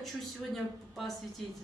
хочу сегодня посвятить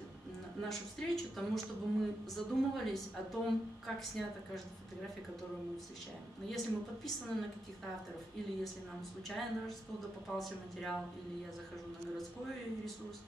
нашу встречу тому, чтобы мы задумывались о том, как снята каждая фотография, которую мы встречаем. Но если мы подписаны на каких-то авторов, или если нам случайно откуда попался материал, или я захожу на городской ресурс,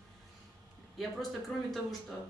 я просто, кроме того, что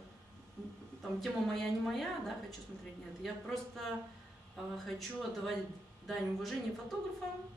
там тема моя не моя, да, хочу смотреть, нет, я просто э, хочу отдавать дань уважения фотографам,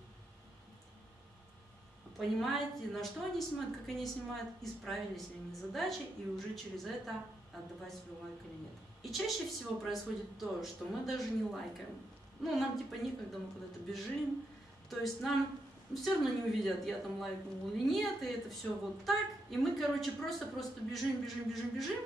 понимаете, на что они снимают, как они снимают, и справились ли они с задачей, и уже через это отдавать свой лайк или нет. И чаще всего происходит то, что мы даже не лайкаем. Ну, нам типа некогда, мы куда-то бежим. То есть нам все равно не увидят, я там лайкнул или нет, и это все вот так. И мы, короче, просто-просто бежим, бежим, бежим, бежим.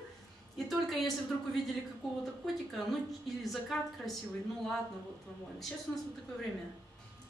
И только если вдруг увидели какого-то котика, ну или закат красивый, ну ладно, вот нормально. Сейчас у нас вот такое время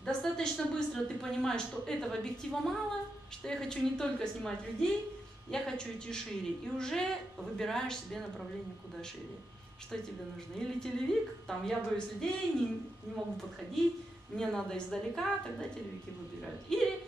достаточно быстро ты понимаешь, что этого объектива мало, что я хочу не только снимать людей, я хочу идти шире. И уже выбираешь себе направление куда шире. Что тебе нужно? Или телевик, там я боюсь людей, не, не могу подходить, мне надо издалека, тогда телевики выбирают. Или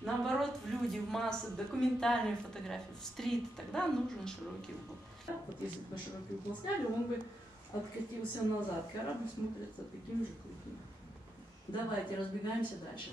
наоборот, в люди, в массы, документальные фотографии, в стрит, тогда нужен широкий угол. Вот если бы широкий угол сняли, он бы откатился назад. Корабль смотрится таким же крутым. Давайте разбегаемся дальше.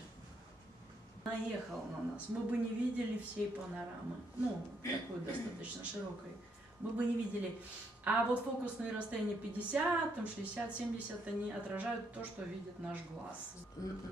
Наехал на нас. Мы бы не видели всей панорамы. Ну, такой достаточно широкой. Мы бы не видели. А вот фокусные расстояния 50, там 60, 70, они отражают то, что видит наш глаз.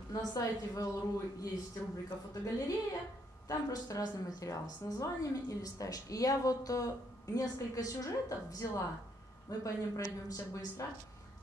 На сайте VL.ru есть рубрика «Фотогалерея». Там просто разный материал с названиями и листаешь. И я вот э, несколько сюжетов взяла, мы по ним пройдемся быстро,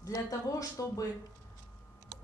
для того, чтобы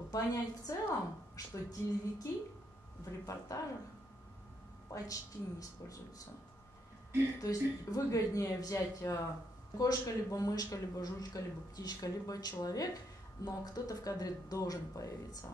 понять в целом, что телевики в репортажах почти не используются. То есть выгоднее взять э, кошка, либо мышка, либо жучка, либо птичка, либо человек, но кто-то в кадре должен появиться.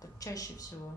Так чаще всего.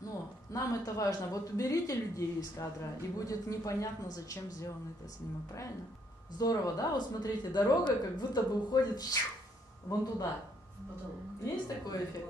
Но нам это важно. Вот уберите людей из кадра, и будет непонятно, зачем сделан этот снимок, правильно? Здорово, да? Вот смотрите, дорога как будто бы уходит вон туда. Есть такой эффект?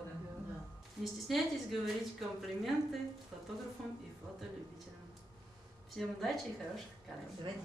Да. Не стесняйтесь говорить комплименты фотографам и фотолюбителям. Всем удачи и хороших кадров. Давайте,